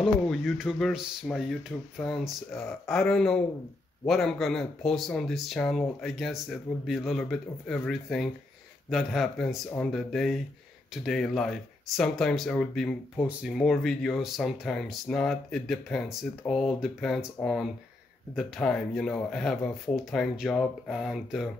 Hello, YouTubers, my YouTube fans. Uh, I don't know what I'm gonna post on this channel. I guess it will be a little bit of everything that happens on the day to day life. Sometimes I will be posting more videos, sometimes not. It depends. It all depends on the time. You know, I have a full time job, and uh,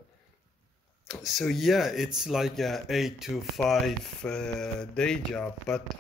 so yeah, it's like a eight to five uh, day job, but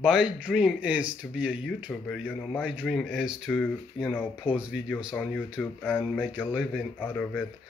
my dream is to be a YouTuber. You know, my dream is to, you know, post videos on YouTube and make a living out of it.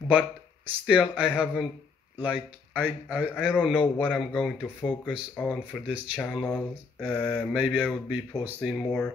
But still, I haven't, like, I, I, I don't know what I'm going to focus on for this channel. Uh, maybe I will be posting more,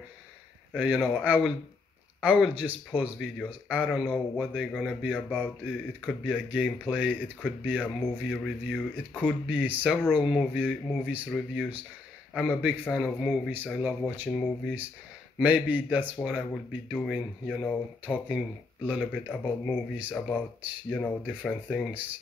uh, you know, I will. I will just post videos. I don't know what they're gonna be about. It could be a gameplay. It could be a movie review. It could be several movie movies reviews I'm a big fan of movies. I love watching movies. Maybe that's what I will be doing, you know, talking a little bit about movies, about, you know, different things.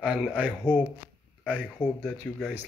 And I hope I hope that you guys